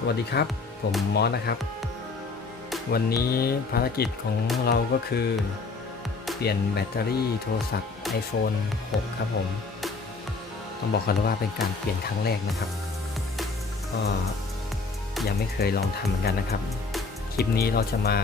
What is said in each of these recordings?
สวัสดีครับ ผมมอสนะครับ วันนี้ภารกิจของเราก็คือ เปลี่ยนแบตเตอรี่โทรศัพท์ iPhone 6 ครับผม ต้องบอกก่อนว่าเป็นการเปลี่ยนครั้งแรกนะครับ ก็ยังไม่เคยลองทำเหมือนกันนะครับ คลิปนี้เราจะมา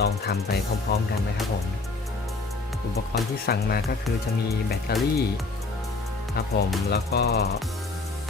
ลองทำไปพร้อมๆกันนะครับผม อุปกรณ์ที่สั่งมาก็คือจะมีแบตเตอรี่ครับผมแล้วก็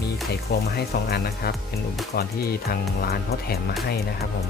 มีไขควงมาให้ 2 อันนะครับ เป็นอุปกรณ์ที่ทางร้านเขาแถมมาให้นะครับผม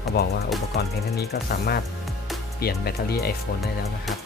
เขาบอกว่าอุปกรณ์เพียงเท่านี้ก็สามารถเปลี่ยนแบตเตอรี่ iPhone ได้แล้วนะครับ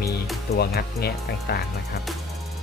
มีตัวงัดแงะต่างๆนะครับ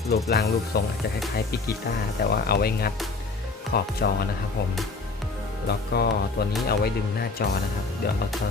รูปร่างรูปทรงอาจจะคล้ายๆปิกกีตาแต่ว่าเอาไว้งัดขอบจอนะครับผม แล้วก็ตัวนี้เอาไว้ดึงหน้าจอนะครับ เดี๋ยวเราจะ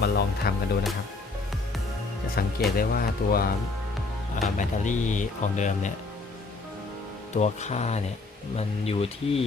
มาลองทำกันดูนะครับ จะสังเกตได้ว่าตัวแบตเตอรี่ของเดิมเนี่ย ตัวค่าเนี่ย มันอยู่ที่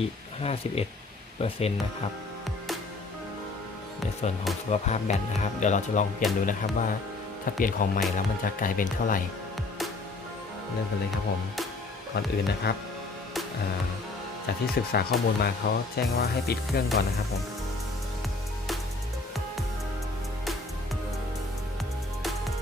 51%นะครับ ในส่วนของสุขภาพแบตนะครับ เดี๋ยวเราจะลองเปลี่ยนดูนะครับว่าถ้าเปลี่ยนของใหม่แล้วมันจะกลายเป็นเท่าไหร่ เริ่มกันเลยครับผม ก่อนอื่นนะครับาจากที่ศึกษาข้อมูลมาเขาแจ้งว่าให้ปิดเครื่องก่อนนะครับผม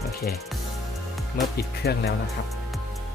โอเค เมื่อปิดเครื่องแล้วนะครับ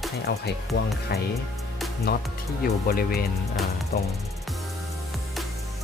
ให้เอาไขควงไข น็อตที่อยู่บริเวณตรง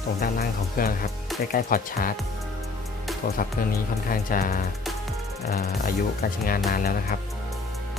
ตรงด้านล่างของเครื่องครับ ใกล้ๆพอร์ตชาร์จโทรศัพท์เครื่องนี้ค่อนข้างจะอายุการใช้งานนานแล้วนะครับ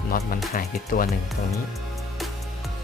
น็อตมันหายไปตัวหนึ่งตรงนี้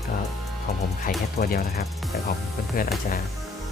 ก็ของผมไขแค่ตัวเดียวนะครับ แต่ของเพื่อนๆอาจจะ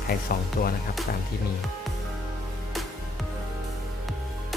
ไขสองตัวนะครับ ตามที่มี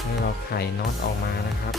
ให้เราไขน็อตออกมานะครับ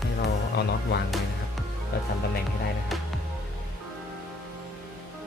ให้เราเอาน็อตวางไว้นะ เราจำตำแหน่งให้ได้นะครับ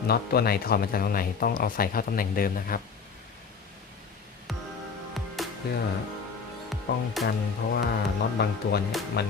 น็อตตัวไหนถอดมาจากตรงไหนต้องเอาใส่เข้าตำแหน่งเดิมนะครับ เพื่อป้องกันเพราะว่าน็อตบางตัวเนี่ยมัน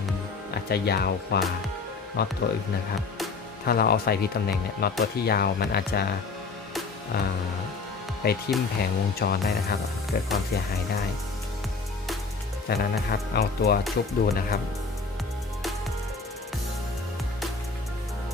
อาจจะยาวกว่าน็อตตัวอื่นนะครับ ถ้าเราเอาใส่ผิดตำแหน่งเนี่ยน็อตตัวที่ยาวมันอาจจะไปทิ่มแผงวงจรได้นะครับ เกิดความเสียหายได้ จากนั้นนะครับเอาตัวชุบดูนะครับ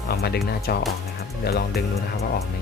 เอามาดึงหน้าจอออกนะครับ เดี๋ยวลองดึงดูนะครับว่าออกไหม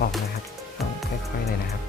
ออกนะครับต้องค่อยๆเลยนะครับ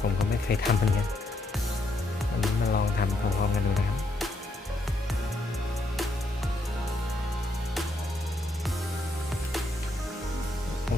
ผมก็ไม่เคยทำเหมือนกันวันนี้มาลองทำพร้อมๆกันดูนะครับ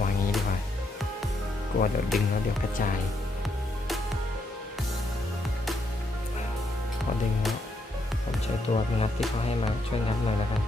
วางอย่างนี้ดีกว่ากลัวเดี๋ยวดึงแล้วเดี๋ยวกระจายพอดึงแล้ว ช้ตัวงัดที่เขาให้มาช่วยงัดหน่อยนะครับ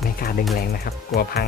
ไม่กล้าดึงแรงนะครับ กลัวพัง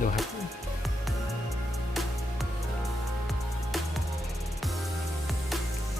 ตัวงับดูครับ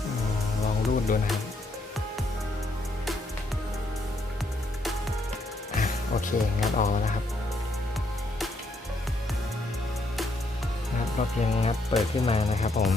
อ่าลองรูดดูนะครับ โอเคงัดออกแล้วนะครับงัดก็เพียงงัดเปิดขึ้นมานะครับผม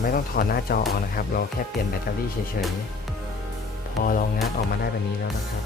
ไม่ต้องถอดหน้าจอออกนะครับ เราแค่เปลี่ยนแบตเตอรี่เฉยๆ พอเรางัดออกมาได้แบบนี้แล้วนะครับ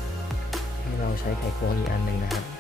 ให้เราใช้ไขควงอีกอันหนึ่งนะครับ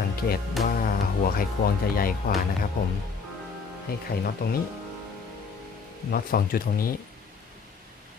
สังเกตว่าหัวไขควงจะใหญ่กว่านะครับผมให้ไขน็อตตรงนี้น็อตสองจุดตรงนี้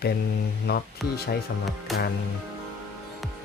เป็นน็อตที่ใช้สำหรับการ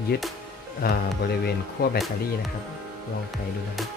ยึดบริเวณขั้วแบตเตอรี่นะครับ ลองไขดูนะครับ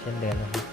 เช่นเดิมนะครับ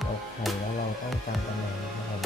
เราไขแล้วเราต้องจำตำแหน่งนะครับ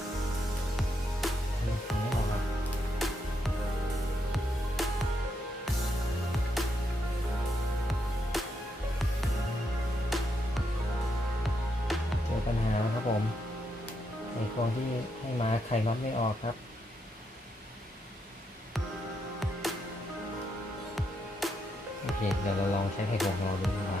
ดี๋ยวเราลองใช้ไขควงของเราดูดีกว่า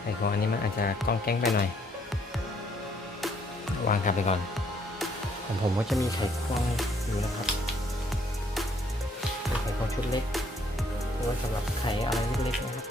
ไขควงอันนี้มันอาจจะก้องแก้งไปหน่อย วางกลับไปก่อนของผมก็จะมีไขควงอยู่นะครับเป็นไขควงชุดเล็กไว้สำหรับไขอะไรเล็กๆนะครับ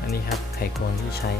อันนี้ครับไขควงที่ใช้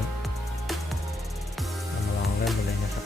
เรามาลองเริ่มกันเลยนะครับ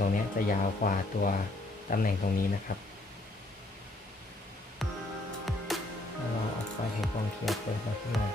ตรงนี้จะยาวกว่าตัวตำแหน่งตรงนี้นะครับเราเอาไฟให้กองเคลียร์เปิดมาขึ้นมา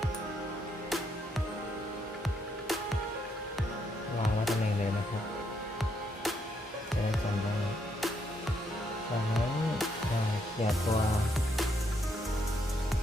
วางไว้ตำแหน่งเลยนะครับจะได้จำได้จากนั้นอ่าเคลียร์ตัว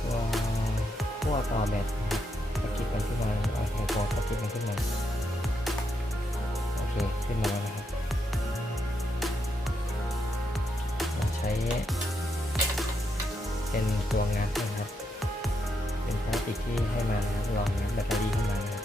ตัวขั้วต่อแบตนะครับสกิดมันขึ้นมาเอาไฮโฟสกิดมันขึ้นมาโอเคขึ้นมาแล้วนะครับ ใช้เป็นตัวงัดนะครับ เป็นพลาสติกที่ให้มานะครับรองงัดแบตเตอรี่ขึ้นมานะครับ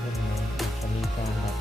ขึ้นไหมอาจจะมีการแบบ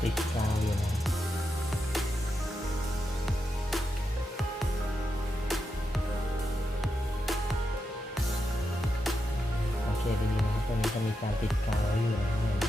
ติดกาวอยู่นะครับสังเกตดีๆนะครับตัวนี้จะมีการติดกาวอยู่นะครับ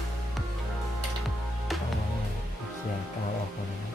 เอาเสียงกาวออกก่อนนะครับ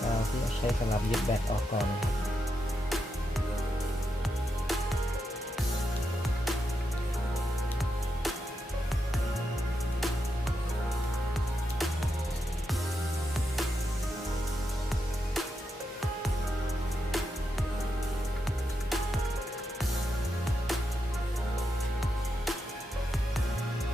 แล้วที่ใช้สำหรับยึดแบตออกก่อนนะครับ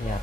ขยับ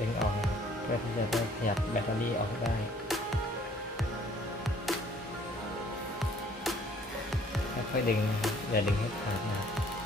ดึงออกนะครับเพื่อที่จะได้ขยับแบตเตอรี่ออกได้ค่อยๆดึงอย่าดึงให้ขาดนะครับ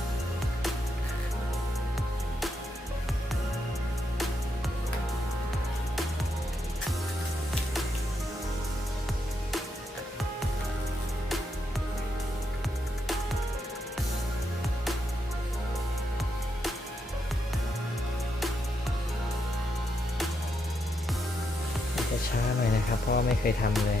ครับ เพราะไม่เคยทำเลย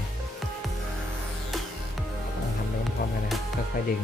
ทำเริ่มพร้อมกันนะครับค่อยๆดึง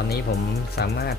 อนนี้ผมสามารถ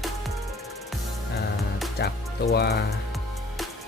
าจับตัว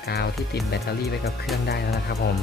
กาวที่ติดแบตเตอรี่ไว้กับเครื่องได้แล้วนะครับ ผม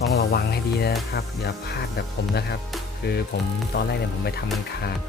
ต้องระวังให้ดีนะครับ อย่าพลาดแบบผมนะครับ คือผมตอนแรกเนี่ยผมไปทำมันขาด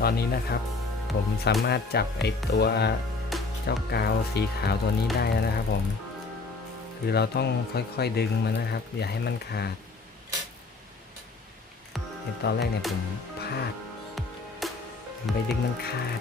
ตอนนี้นะครับ ผมสามารถจับไอตัวเจ้ากาวสีขาวตัวนี้ได้แล้วนะครับ ผม คือเราต้องค่อยๆดึงมันนะครับ อย่าให้มันขาด ในตอนแรกเนี่ยผมพลาดผมไปดึงมันขาด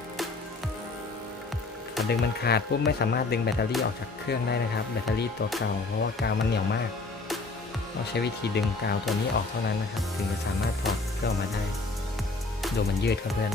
พอดึงมันขาดปุ๊บไม่สามารถดึงแบตเตอรี่ออกจากเครื่องได้นะครับ แบตเตอรี่ตัวเก่าเพราะว่ากาวมันเหนียวมากต้องใช้วิธีดึงกาวตัวนี้ออกเท่านั้นนะครับ ถึงจะสามารถถอดเครื่องออกมาได้ ดูมันยืดครับเพื่อน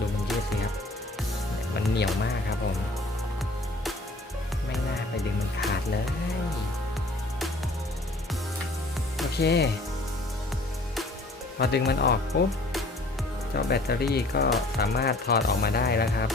ดูมันยืดสิครับ มันเหนียวมากครับผม ไม่น่าไปดึงมันขาดเลย โอเค พอดึงมันออกปุ๊บเจ้าแบตเตอรี่ก็สามารถถอดออกมาได้แล้วครับ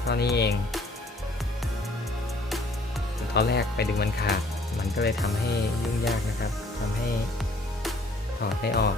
เท่านี้เองตอนแรกไปดึงมันขาด มันก็เลยทำให้ยุ่งยากนะครับทำให้ถอดไม่ออก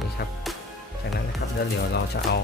นี่ครับ จากนั้นนะครับเดี๋ยวเดี๋ยวเราจะเอา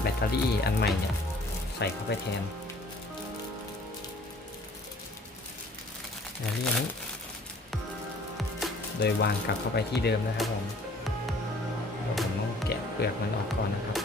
แบตเตอรี่อันใหม่เนี่ยใส่เข้าไปแทน แบบนี้อย่างนี้ โดยวางกลับเข้าไปที่เดิมนะครับผมผมต้องแกะเปลือกมันออกก่อนนะครับ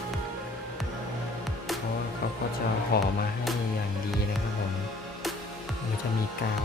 เพราะว่าเขาก็จะห่อมาให้อย่างดีนะครับผมมันจะมีกาว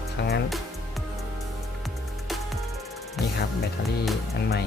กทั้งนั้น นี่ครับแบตเตอรี่อันใหม่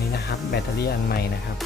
นี่นะครับแบตเตอรี่อันใหม่นะครับ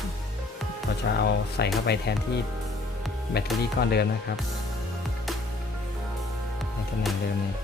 เราจะเอาใส่เข้าไปแทนที่แบตเตอรี่ก้อนเดิมนะครับ ในตำแหน่งเดิมเลย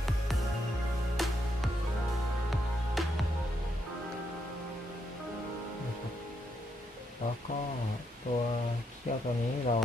ตัวนี้เรา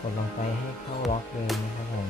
กดลงไปให้เข้าล็อกเลยนะครับผม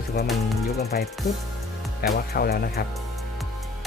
รู้สึกว่ามันยุบลงไปปุ๊บแปลว่าเข้าแล้วนะครับ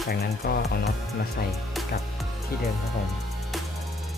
จากนั้นก็เอาน็อตมาใส่กลับที่เดิมครับผม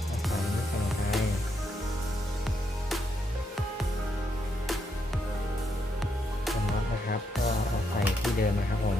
เอาใส่นี้ใส่ลงไปน็อตนะครับ ก็เอาใส่ที่เดิมนะครับผม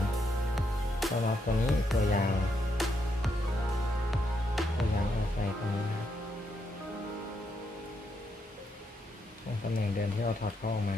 ตัวน็อตตัวนี้ตัวยาวพยายามเอาใส่ตรงนี้นะครับตรงตำแหน่งเดิมที่เราถอดเข้าออกมา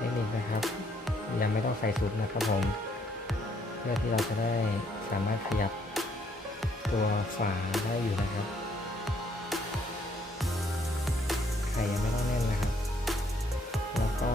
เทคนิคนะครับ ยังไม่ต้องใส่สุดนะครับผม เพื่อที่เราจะได้สามารถขยับตัวฝาได้อยู่นะครับไข่ยังไม่ต้องแน่นนะครับ แล้วก็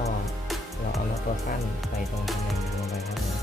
เราเอาน็อตตัวสั้นใส่ตรงตำแหน่งลงไปครับผม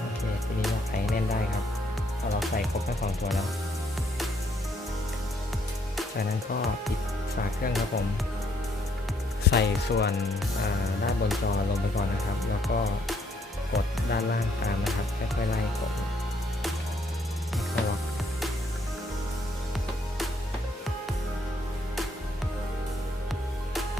โอเคทีนี้เราใส่แน่นได้ครับพอเราใส่ครบทั้งสองตัวแล้ว จากนั้นก็ปิดฝาเครื่องครับผม ใส่ส่วนด้านบนจอลงไปก่อนนะครับ แล้วก็กดด้านล่างตามนะครับค่อยๆไล่กดให้เข้าล็อก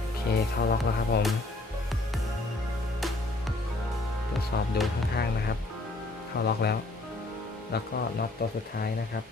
โอเคเข้าล็อกแล้วครับผมตรวจสอบดูข้างๆนะครับ เข้าล็อกแล้ว แล้วก็น็อตตัวสุดท้ายนะครับ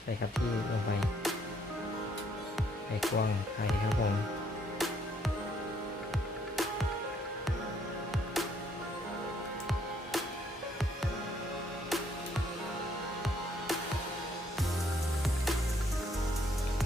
ใส่ครับที่ลงไป ขกว้างไขครับผม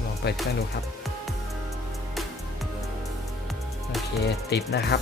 ลองเปิดเครื่องดูครับ โอเค ติดนะครับ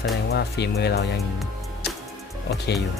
แสดงว่าฝีมือเรายัง โอเคอยู่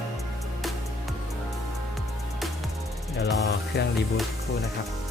เดี๋ยวรอเครื่องรีบูตคู่นะครับ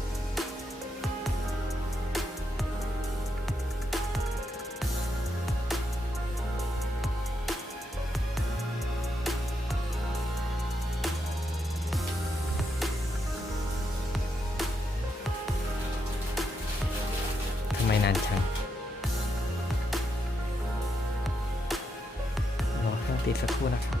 ติดสักครู่นะครับ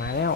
มาแล้ว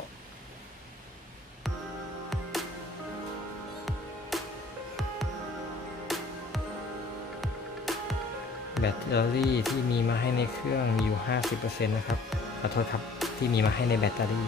แบตเตอรี่ที่มีมาให้ในเครื่องมีอยู่ 50%นะครับ ขอโทษครับที่มีมาให้ในแบตเตอรี่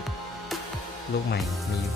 ลูกใหม่มีอยู่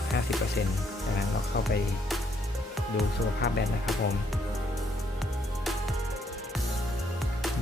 50%ดังนั้นเราเข้าไปดูสุขภาพแบตนะครับผม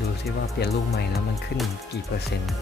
ดูซิว่าเปลี่ยนลูกใหม่แล้วมันขึ้นกี่เปอร์เซ็นต์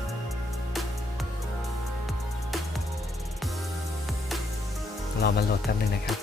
เรามาโหลดแป๊บนึงนะครับ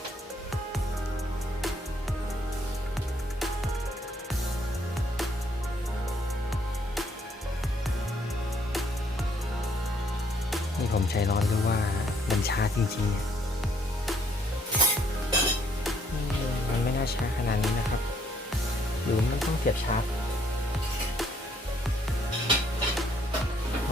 นี่ผมใจร้อนหรือว่ามันช้าจริงๆเนี่ยมมันไม่น่าช้าขนาดนี้นะครับ หรือมันต้องเสียบชาร์จ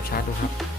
สียบชาร์จดูครับ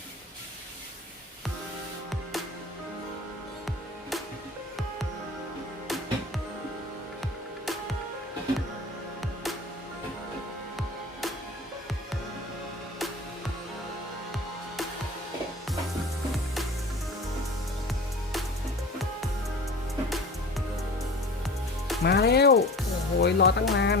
ตั้งนาน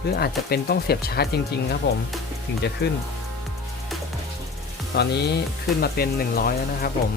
หรืออาจจะเป็นต้องเสียบชาร์จจริง ๆ ครับผมถึงจะขึ้น ตอนนี้ขึ้นมาเป็น 100 แล้วนะครับผม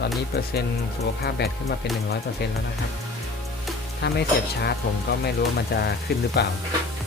ตอนนี้เปอร์เซ็นต์สุขภาพแบตขึ้นมาเป็น 100%แล้วนะครับ ถ้าไม่เสียบชาร์จผมก็ไม่รู้ว่ามันจะขึ้นหรือเปล่า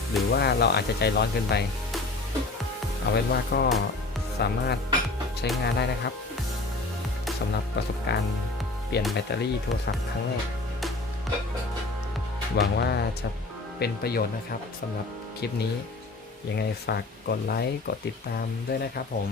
หรือว่าเราอาจจะใจร้อนเกินไป เอาเป็นว่าก็สามารถใช้งานได้นะครับสำหรับประสบการณ์ เปลี่ยนแบตเตอรี่โทรศัพท์ครั้งแรก หวังว่าจะเป็นประโยชน์นะครับสำหรับคลิปนี้ ยังไงฝากกดไลค์กดติดตามด้วยนะครับผม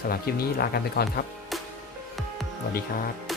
สำหรับคลิปนี้ลากันไปก่อนครับสวัสดีครับ